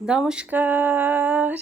নমস্কার।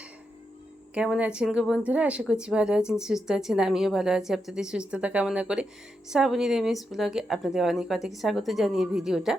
কেমন আছেন গো বন্ধুরা? আশা করছি ভালো আছেন, সুস্থ আছেন, আমিও ভালো আছি। আপনাদের সুস্থতা কামনা করে শ্রাবণীর এমএস ব্লগে আপনাদের অনেক অনেক স্বাগত জানিয়ে ভিডিওটা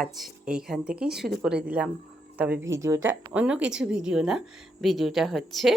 আজ এইখান থেকেই শুরু করে দিলাম। তবে ভিডিওটা অন্য কিছু ভিডিও না, ভিডিওটা হচ্ছে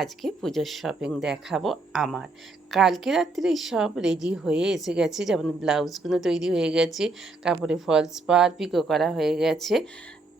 আজকে পুজোর শপিং দেখাবো আমার। কালকে রাত্রেই সব রেডি হয়ে এসে গেছে, যেমন ব্লাউজগুলো তৈরি হয়ে গেছে, কাপড়ে ফলস পার পিকো করা হয়ে গেছে।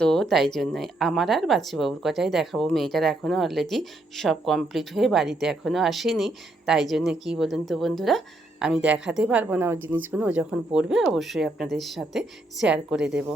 তো তাই জন্যই। আমার আর বাচ্চাবাবুর কথাই দেখাবো। মেয়েটার এখনও অলরেডি সব কমপ্লিট হয়ে বাড়িতে এখনও আসেনি। তাই জন্যে কী বলুন তো বন্ধুরা, আমি দেখাতে পারব না ওই জিনিসগুলো। ও যখন পড়বে অবশ্যই আপনাদের সাথে শেয়ার করে দেব।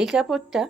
এই কাপড়টা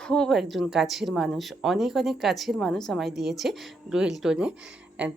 খুব একজন কাছের মানুষ, অনেক অনেক কাছের মানুষ আমায় দিয়েছে ডুয়েল টোনে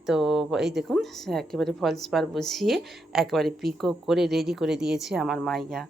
তো এই দেখুন, একেবারে ফলস পার বসিয়ে একেবারে পিকো করে রেডি করে দিয়েছে আমার মাইয়া।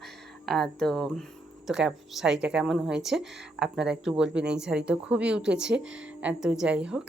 তো তো শাড়িটা কেমন হয়েছে? আপনারা একটু বলবেন, এই শাড়ি তো খুবই উঠেছে। তো যাই হোক,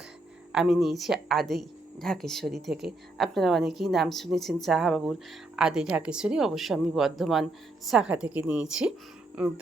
আমি নিয়েছি আদি ঢাকেশ্বরী থেকে। আপনারা অনেকেই নাম শুনেছেন সাহাবাবুর আদি ঢাকেশ্বরী, অবশ্য আমি বর্ধমান শাখা থেকে নিয়েছি।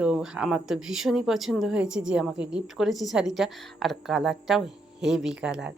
তো আমার তো ভীষণই পছন্দ হয়েছে যে আমাকে গিফট করেছে শাড়িটা, আর কালারটাও হেভি কালার।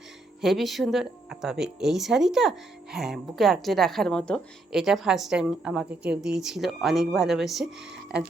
হেভি সুন্দর। আর তবে এই শাড়িটা? হ্যাঁ বুকে আঁকড়ে রাখার মতো। এটা ফার্স্ট টাইম আমাকে কেউ দিয়েছিল, অনেক ভালোবেসে।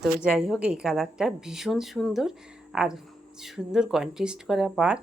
তো যাই হোক, এই কালারটা ভীষণ সুন্দর আর সুন্দর কন্ট্রাস্ট করা পার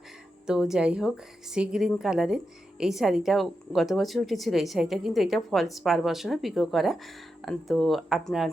তো যাই হোক সি গ্রিন কালারের এই শাড়িটাও গত বছর উঠেছিল। এই শাড়িটা কিন্তু এটা ফলস পার বসানো পিকো করা। তো আপনার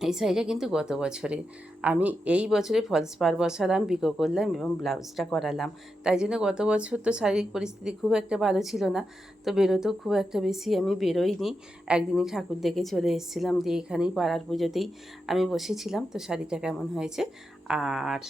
এই শাড়িটা কিন্তু গত বছরে। আমি এই বছরে ফলস পার বসালাম পিকো করলাম এবং ব্লাউজটা করালাম। তাই জন্য গত বছর তো শারীরিক পরিস্থিতি খুব একটা ভালো ছিল না। তো বেরোতেও খুব একটা বেশি আমি বেরোইনি। একদিনই ঠাকুর দেখে চলে এসেছিলাম দিয়ে এখানেই পাড়ার পুজোতেই আমি বসেছিলাম। তো শাড়িটা কেমন হয়েছে? আর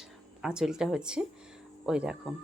আঁচলটা হচ্ছে ওই রকম।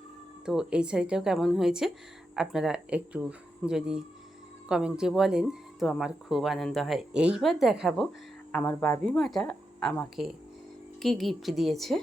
তো এই শাড়িটাও কেমন হয়েছে? আপনারা একটু যদি কমেন্টে বলেন, তো আমার খুব আনন্দ হয়। এইবার দেখাবো আমার বাবি মাটা আমাকে কি গিফট দিয়েছে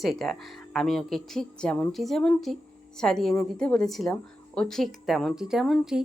সেটা আমি ওকে ঠিক যেমনটি যেমনটি শাড়ি এনে দিতে বলেছিলাম, ও ঠিক তেমনটি তেমনটি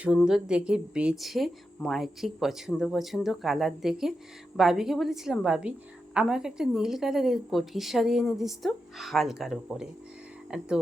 সুন্দর দেখে বেছে, মায়ের ঠিক পছন্দ পছন্দ কালার দেখে বাবিকে বলেছিলাম, বাবি, আমাকে একটা নীল কালারের কঠির শাড়ি এনে দিস তো হালকার ওপরে তো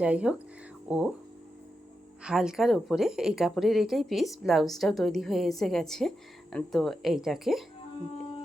যাই হোক, ও হালকার ওপরে এই কাপড়ের এইটাই পিস ব্লাউজটাও তৈরি হয়ে এসে গেছে, তো এইটাকে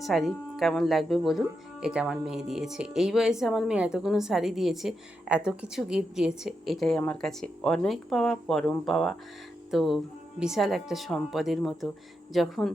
শাড়ি কেমন লাগবে বলুন? এটা আমার মেয়ে দিয়েছে। এই বয়সে আমার মেয়ে এতগুলো শাড়ি দিয়েছে, এত কিছু গিফট দিয়েছে, এটাই আমার কাছে অনেক পাওয়া, পরম পাওয়া। তো বিশাল একটা সম্পদের মতো। যখন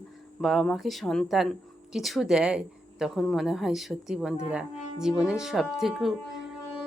বাবা মাকে সন্তান কিছু দেয়, তখন মনে হয় সত্যি বন্ধুরা, জীবনের সব থেকে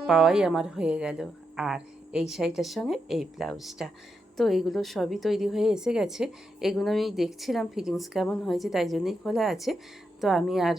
পাওয়াই আমার হয়ে গেল। আর এই শাড়িটার সঙ্গে এই ব্লাউজটা। তো এগুলো সবই তৈরি হয়ে এসে গেছে। এগুলো আমি দেখছিলাম ফিটিংস কেমন হয়েছে, তাই জন্যই খোলা আছে। তো আমি আর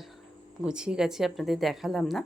গুছিয়ে গেছে, আপনাদের দেখালাম না।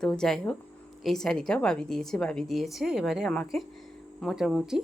তো যাই হোক, এই শাড়িটাও বাবি দিয়েছে বাবি দিয়েছে। এবারে আমাকে মোটামুটি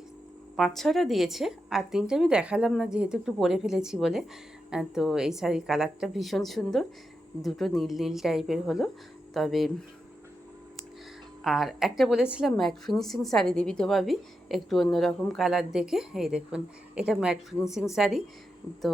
পাঁচ ছটা দিয়েছে। আর তিনটে আমি দেখালাম না, যেহেতু একটু পরে ফেলেছি বলে। তো এই শাড়ির কালারটা ভীষণ সুন্দর। দুটো নীল নীল টাইপের হলো। তবে আর একটা বলেছিলাম, ম্যাট ফিনিশিং শাড়ি দিবি তো ভাবি একটু অন্যরকম কালার দেখে। এই দেখুন, এটা ম্যাট ফিনিশিং শাড়ি। তো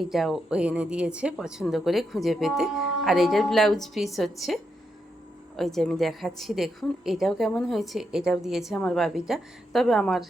এইটাও ও এনে দিয়েছে পছন্দ করে খুঁজে পেতে। আর এইটার ব্লাউজ পিস হচ্ছে। ওই যে আমি দেখাচ্ছি, দেখুন, এটাও কেমন হয়েছে, এটাও দিয়েছে আমার বাবিটা। তবে আমার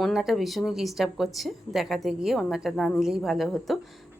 ওড়নাটা ভীষণই ডিস্টার্ব করছে, দেখাতে গিয়ে ওড়নাটা না নিলেই ভালো হতো।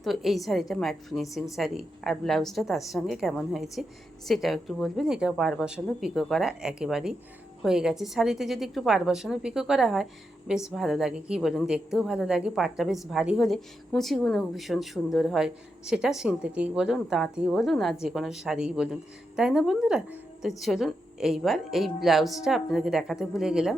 তো এই শাড়িটা ম্যাট ফিনিশিং শাড়ি, আর ব্লাউজটা তার সঙ্গে কেমন হয়েছে সেটাও একটু বলবেন। এটাও পার বসানো পিকো করা, একেবারেই হয়ে গেছে। শাড়িতে যদি একটু পার বসানো পিকো করা হয়, বেশ ভালো লাগে। কি বলুন? দেখতেও ভালো লাগে। পাটটা বেশ ভারী হলে কুচিগুলো ভীষণ সুন্দর হয়। সেটা সিনথেটিক বলুন তাঁতি বলুন, আর যে কোনো শাড়িই বলুন। তাই না বন্ধুরা? তো চলুন, এইবার এই ব্লাউজটা আপনাকে দেখাতে ভুলে গেলাম।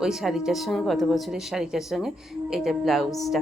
ওই শাড়িটার সঙ্গে, গত বছরের শাড়িটার সঙ্গে এটা ব্লাউজটা।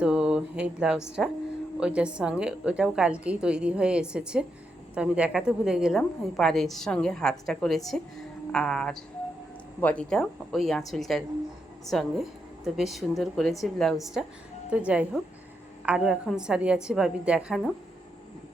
তো এই ব্লাউজটা ওইটার সঙ্গে, ওইটাও কালকেই তৈরি হয়ে এসেছে। তো আমি দেখাতে ভুলে গেলাম। ওই পাড়ের সঙ্গে হাতটা করেছে। আর বডিটাও ওই আঁচলটার সঙ্গে। তো বেশ সুন্দর করেছে ব্লাউজটা। তো যাই হোক আরও এখন শাড়ি আছে ভাবি দেখানো।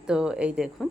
তো এই দেখুন,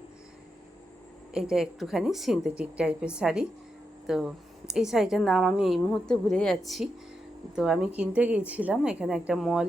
এটা একটুখানি সিনথেটিক টাইপের শাড়ি। তো এই শাড়িটার নাম আমি এই মুহূর্তে ভুলে যাচ্ছি। তো আমি কিনতে গিয়েছিলাম, এখানে একটা মল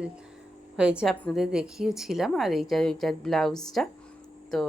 হয়েছে, আপনাদের দেখিয়েছিলাম। আর এইটা ওইটার ব্লাউজটা, তো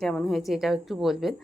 কেমন হয়েছে এটাও একটু বলবেন।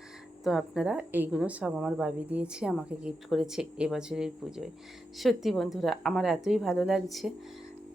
তো আপনারা এইগুলো সব আমার বাবি দিয়েছে, আমাকে গিফট করেছে এবছরের পুজোয়। সত্যি বন্ধুরা, আমার এতই ভালো লাগছে।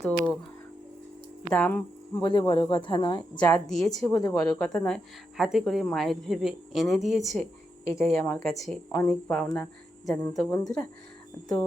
তো দাম বলে বড় কথা নয়, যা দিয়েছে বলে বড় কথা নয়, হাতে করে মায়ের ভেবে এনে দিয়েছে, এটাই আমার কাছে অনেক পাওনা, জানেন তো বন্ধুরা? তো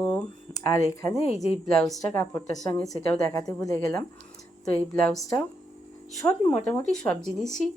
আর এখানে এই যে ব্লাউজটা, কাপড়টার সঙ্গে সেটাও দেখাতে ভুলে গেলাম। তো এই ব্লাউজটাও সবই মোটামুটি সব জিনিসই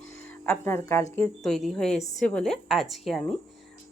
আপনার কালকে তৈরি হয়ে এসছে বলে আজকে আমি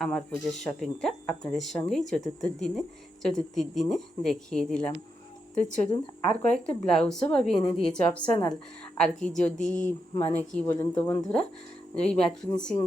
আমার পুজোর শপিংটা আপনাদের সঙ্গেই চতুর্থ দিনে, চতুর্থীর দিনে দেখিয়ে দিলাম। তো চলুন, আর কয়েকটা ব্লাউজও ভাবি এনে দিয়েছে অপশানাল আর কি যদি মানে কি বলুন তো বন্ধুরা, ওই ম্যাট ফিনিশিং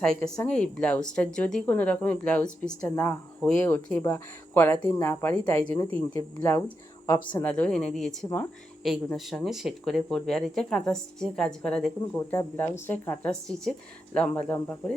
সাইটের সঙ্গে এই ব্লাউজটা যদি কোনো রকমের ব্লাউজ পিসটা না হয়ে ওঠে বা করাতে না পারি, তাই জন্য তিনটে ব্লাউজ অপশানালও এনে দিয়েছে মা। এইগুলোর সঙ্গে সেট করে পরবে। আর এটা কাঁথা স্টিচের কাজ করা। দেখুন, গোটা ব্লাউজটা কাঁথা স্টিচে লম্বা লম্বা করে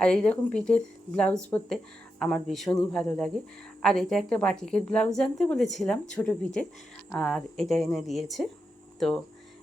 আর এইরকম পিঠের ব্লাউজ পরতে আমার ভীষণই ভালো লাগে। আর এটা একটা বাটিকের ব্লাউজ আনতে বলেছিলাম ছোট পিঠে। আর এটা এনে দিয়েছে। তো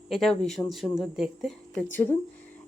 এটাও ভীষণ সুন্দর দেখতে। তো চলুন,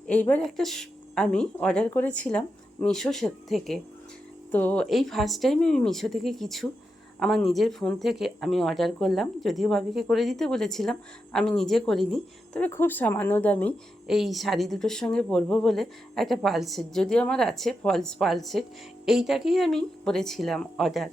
এইবার একটা আমি অর্ডার করেছিলাম মিশো থেকে। তো এই ফার্স্ট টাইম আমি মিশো থেকে কিছু আমার নিজের ফোন থেকে আমি অর্ডার করলাম, যদিও ভাবিকে করে দিতে বলেছিলাম, আমি নিজে করিনি। তবে খুব সামান্য দামি এই শাড়ি দুটোর সঙ্গে পরবো বলে একটা পালসেট যদিও আমার আছে ফলস পালসেট এইটাকেই আমি করেছিলাম অর্ডার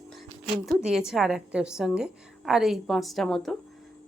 কিন্তু দিয়েছে আর একটার সঙ্গে, আর এই পাঁচটা মতো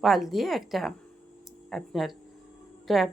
পাল দিয়ে একটা আপনার ট্যাপ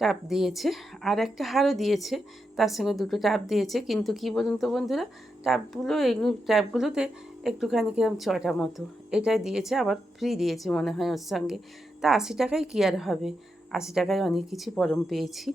টাপ দিয়েছে। আর একটা হারও দিয়েছে। তার সঙ্গে দুটো টাপ দিয়েছে। কিন্তু কি বলুন তো বন্ধুরা? টাপগুলো এগুলো ট্যাপগুলোতে একটুখানি কিরম ছটা মতো। এটাই দিয়েছে, আবার ফ্রি দিয়েছে মনে হয় ওর সঙ্গে। তা আশি টাকায় কী আর হবে? আশি টাকায় অনেক কিছু পরম পেয়েছি।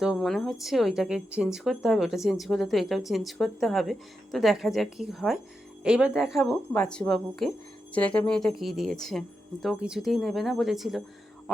তো মনে হচ্ছে ওইটাকে চেঞ্জ করতে হবে। ওটা চেঞ্জ করলে তো এটাও চেঞ্জ করতে হবে। তো দেখা যাক কী হয়। এইবার দেখাবো বাচ্চুবাবুকে ছেলেটা মেয়েটা কী দিয়েছে? তো কিছুতেই নেবে না বলেছিল।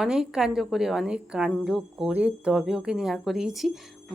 অনেক কাণ্ড করে, অনেক কাণ্ড করে তবে ওকে নেওয়া করিয়েছি।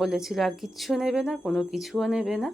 বলেছিল, আর কিচ্ছু নেবে না, কোনো কিছুও নেবে না।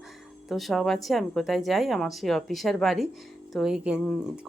তো সব আছে, আমি কোথায় যাই? আমার সেই অফিসার বাড়ি। তো এই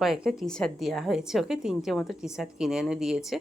কয়েকটা টি শার্ট দেওয়া হয়েছে ওকে, তিনটে মতো টি শার্ট কিনে এনে দিয়েছে।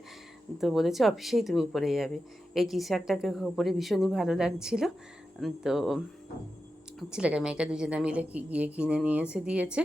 তো বলেছে, অফিসেই তুমি পরে যাবে। এই টি শার্টটাকে পরে ভীষণই ভালো লাগছিল। তো ছেলেটা, মেয়েটা দুজনে মিলে গিয়ে কিনে নিয়ে এসে দিয়েছে।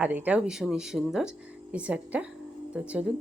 আর এটাও ভীষণই সুন্দর টি শার্টটা তো চলুন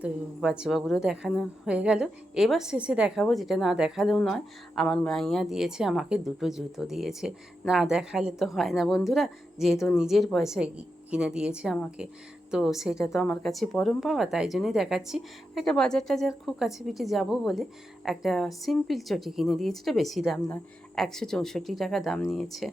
তো বাচ্চাবাবুরও দেখানো হয়ে গেল। এবার শেষে দেখাবো যেটা না দেখালেও নয়, আমার মাইয়া দিয়েছে, আমাকে দুটো জুতো দিয়েছে। না দেখালে তো হয় না বন্ধুরা, যেহেতু নিজের পয়সায় কিনে দিয়েছে আমাকে। তো সেটা তো আমার কাছে পরম পাওয়া, তাই জন্যই দেখাচ্ছি। একটা বাজার টাজার খুব কাছে পিঠে যাব বলে একটা সিম্পল চটি কিনে দিয়েছে, এটা বেশি দাম নয়, একশো চৌষট্টি টাকা দাম নিয়েছে।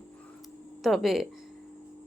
তবে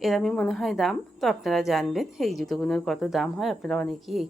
এরমই মনে হয় দাম, তো আপনারা জানবেন, এই জুতোগুলোর কত দাম হয়, আপনারা অনেকেই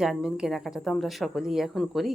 জানবেন কেনাকাটা তো আমরা সকলেই এখন করি।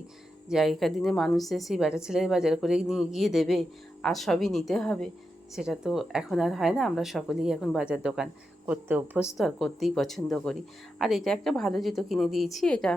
যে আগেকার দিনে মানুষ সেই বেটা ছেলের বাজার করে নিয়ে গিয়ে দেবে, আর সবই নিতে হবে। সেটা তো এখন আর হয় না, আমরা সকলেই এখন বাজার দোকান করতে অভ্যস্ত আর করতেই পছন্দ করি। আর এটা একটা ভালো জুতো কিনে দিয়েছি, এটা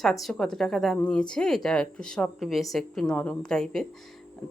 সাতশো কত টাকা দাম নিয়েছে, এটা একটু সফট বেশ, একটু নরম টাইপের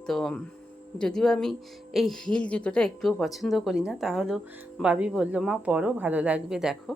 তো যদিও আমি এই হিল জুতোটা একটুও পছন্দ করি না, তাহলেও বাবি বলল, মা পরও ভালো লাগবে, দেখো।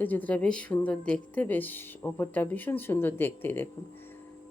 তো জুতোটা বেশ সুন্দর দেখতে, বেশ ওপরটা ভীষণ সুন্দর দেখতে দেখুন।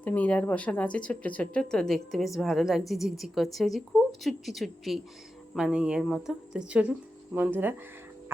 তো মিরার বসানো আছে ছোট্ট ছোট্ট, তো দেখতে বেশ ভালো লাগছে, ঝিকঝিক করছে, ওই যে খুব ছুট্টি ছুট্টি মানে ইয়ের মতো। তো চলুন বন্ধুরা,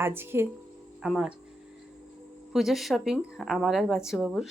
আজকে আমার পুজোর শপিং আমার আর বাচ্চুবাবুর,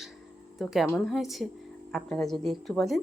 তো কেমন হয়েছে? আপনারা যদি একটু বলেন,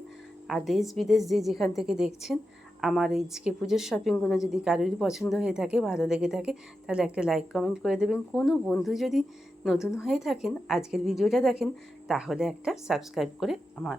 আর দেশ বিদেশ যে যেখান থেকে দেখছেন আমার এই যে পুজোর শপিংগুলো যদি কারোরই পছন্দ হয়ে থাকে, ভালো লেগে থাকে, তাহলে একটা লাইক কমেন্ট করে দেবেন। কোনো বন্ধু যদি নতুন হয়ে থাকেন, আজকের ভিডিওটা দেখেন, তাহলে একটা সাবস্ক্রাইব করে আমার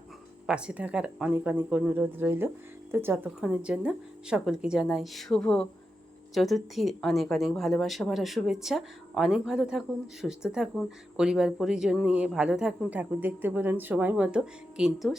পাশে থাকার অনেক অনেক অনুরোধ রইল। তো যতক্ষণের জন্য সকলকে জানাই শুভ চতুর্থী, অনেক অনেক ভালোবাসা ভরা শুভেচ্ছা। অনেক ভালো থাকুন, সুস্থ থাকুন পরিবার পরিজন নিয়ে ভালো থাকুন, ঠাকুর দেখতে বলুন সময় মতো। কিন্তু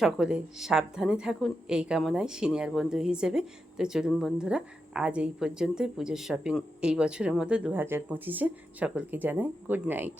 সকলে সাবধানে থাকুন। এই কামনায় সিনিয়র বন্ধু হিসেবে তো চলুন বন্ধুরা, আজ এই পর্যন্তই পুজোর শপিং এই বছরের মতো দু হাজার পঁচিশে সকলকে জানাই গুড নাইট